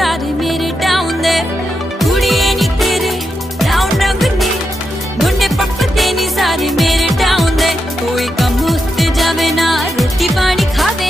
ਸਾਰੇ ਮੇਰੇ ਟਾਊਨ ਦੇ ਕੁੜੀਏ ਨਹੀਂ ਤੇਰੇ ਬਰਾਊਨ ਰੰਗ ਨੇ ਮੁੰਡੇ ਪੱਪਦੇ ਨਹੀਂ ਸਾਰੇ ਮੇਰੇ ਟਾਊਨ ਦੇ ਕੋਈ ਕੰਮ ਉੱਤੇ ਜਾਵੇ ਨਾ ਰੋਟੀ ਪਾਣੀ ਖਾਵੇ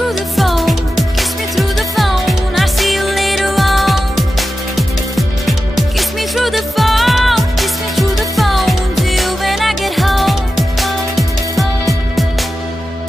through the phone Kiss me through the phone I'll see you later on. Kiss me through the phone Kiss me through the phone when I get home.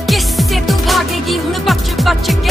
Kiss se tu bhagegi